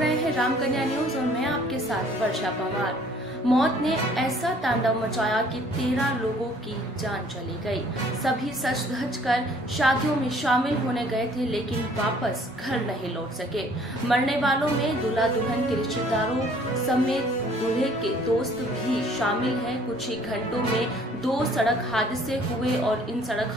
रहे हैं रामकन्या न्यूज़ और मैं आपके साथ वर्षा पवार। मौत ने ऐसा तांडव मचाया कि तेरह लोगों की जान चली गई। सभी सच धज कर शादियों में शामिल होने गए थे, लेकिन वापस घर नहीं लौट सके। मरने वालों में दूल्हा दुल्हन के रिश्तेदारों समेत दूल्हे के दोस्त भी शामिल हैं। कुछ ही घंटों में दो सड़क हादसे हुए और इन सड़क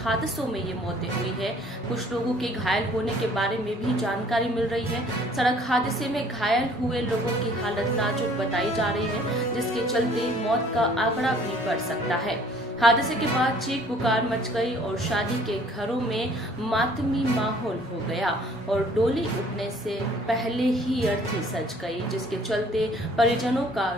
हादसों में ये मौतें हुई है। कुछ लोगों के घायल होने के बारे में भी जानकारी मिल रही है। सड़क हादसे में घायल हुए लोगों की हालत नाजुक बताई जा रही है, जिसके चलते मौत का आंकड़ा भी बढ़ सकता है। हादसे के बाद चीख, पुकार मच गई और शादी के घरों में मातमी माहौल हो गया और डोली उठने से पहले ही अर्थी सज गई, जिसके चलते परिजनों का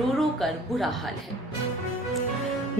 रो रो कर बुरा हाल है।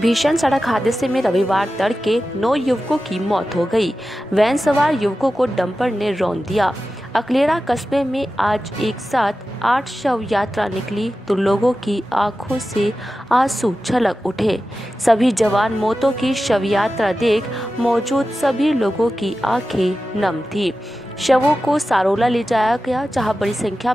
भीषण सड़क हादसे में रविवार तड़के नौ युवकों की मौत हो गई। वैन सवार युवकों को डंपर ने रौन दिया। अकलेरा कस्बे में आज एक साथ आठ शव यात्रा निकली तो लोगों की आँखों से आँसू छलक उठे। सभी जवान मौतों की शव यात्रा देख मौजूद सभी लोगों की आँखें नम थी। शवों को सारोला ले जाया गया, जहाँ बड़ी संख्या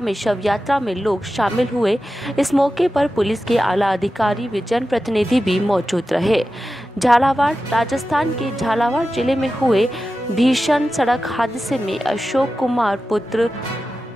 में शव यात्रा में लोग शामिल हुए। इस मौके पर पुलिस के आला अधिकारी व जनप्रतिनिधि भी मौजूद रहे। झालावाड़, राजस्थान के झालावाड़ ज़िले में हुए भीषण सड़क हादसे में अशोक कुमार पुत्र,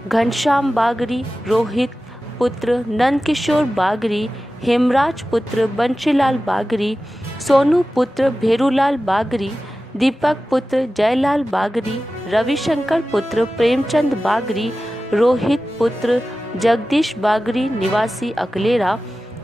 घनश्याम बागरी, रोहित पुत्र, नंदकिशोर बागरी, हेमराज पुत्र, बंशीलाल बागरी, सोनू पुत्र, भेरूलाल बागरी, दीपक पुत्र, जयलाल बागरी, रविशंकर पुत्र, प्रेमचंद बागरी, रोहित पुत्र, जगदीश बागरी, निवासी अकलेरा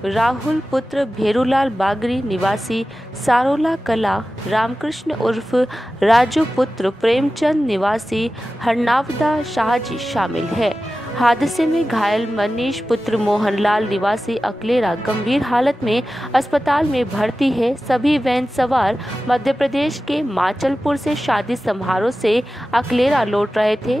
राहुल पुत्र भेरूलाल बागरी निवासी सारोला कला, रामकृष्ण उर्फ़ राजू पुत्र प्रेमचंद निवासी हरनावदा शाहजी शामिल है। हादसे में घायल मनीष पुत्र मोहनलाल निवासी अकलेरा गंभीर हालत में अस्पताल में भर्ती है। सभी वैन सवार मध्य प्रदेश के माचलपुर से शादी समारोह से अकलेरा लौट रहे थे।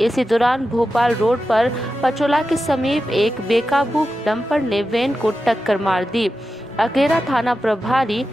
इसी दौरान भोपाल रोड पर पचोला के समीप एक बेकाबू डंपर ने वैन को टक्कर मार दी अकेरा थाना प्रभारी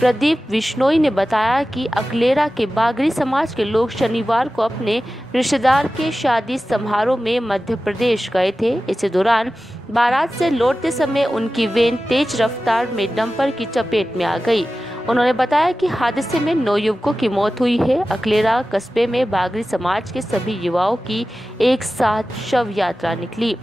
प्रदीप विश्नोई ने बताया कि अकलेरा के बागरी समाज के लोग शनिवार को अपने रिश्तेदार के शादी समारोह में मध्य प्रदेश गए थे। इसी दौरान बारात से लौटते समय उनकी वेन तेज रफ्तार में डंपर की चपेट में आ गई। उन्होंने बताया कि हादसे में नौ युवकों की मौत हुई है। अकलेरा कस्बे में बागरी समाज के सभी युवाओं की एक साथ शव यात्रा निकली।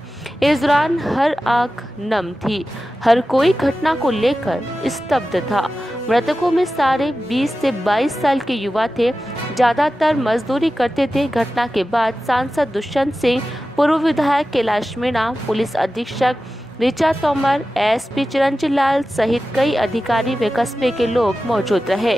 इस दौरान हर आँख नम थी। हर कोई घटना को लेकर स्तब्ध था। मृतकों में सारे 20 से 22 साल के युवा थे। ज़्यादातर मजदूरी करते थे। घटना के बाद सांसद दुष्यंत सिंह, पूर्व विधायक कैलाश मीणा, पुलिस अधीक्षक ऋचा तोमर एसपी चिरंजीव लाल सहित कई अधिकारी व कस्बे के लोग मौजूद रहे।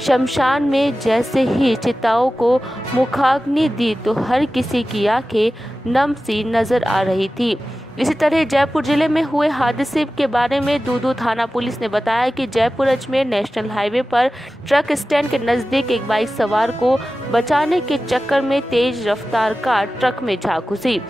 शमशान में जैसे ही चिताओं को मुखाग्नि दी तो हर किसी की आँखें नम सी नज़र आ रही थी। इसी तरह जयपुर ज़िले में हुए हादसे के बारे में दूदू थाना पुलिस ने बताया कि जयपुर अजमेर नेशनल हाईवे पर ट्रक स्टैंड के नज़दीक एक बाइक सवार को बचाने के चक्कर में तेज रफ्तार कार ट्रक में जा घुसी।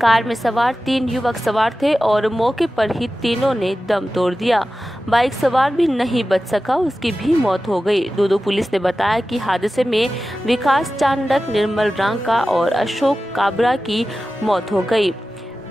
कार में सवार तीन युवक सवार थे और मौके पर ही तीनों ने दम तोड़ दिया। बाइक सवार भी नहीं बच सका, उसकी भी मौत हो गई। दूदू पुलिस ने बताया कि हादसे में विकास चांडक निर्मल रांका और अशोक काबरा की मौत हो गई।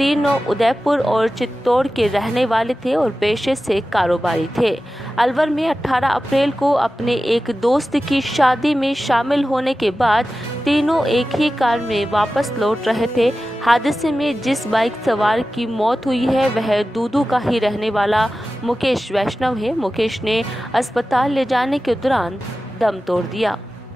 तीनों उदयपुर और चित्तौड़ के रहने वाले थे और पेशे से कारोबारी थे। अलवर में 18 अप्रैल को अपने एक दोस्त की शादी में शामिल होने के बाद तीनों एक ही कार में वापस लौट रहे थे। हादसे में जिस बाइक सवार की मौत हुई है, वह दूदू का ही रहने वाला मुकेश वैष्णव है। मुकेश ने अस्पताल ले जाने के दौरान दम तोड़ दिया।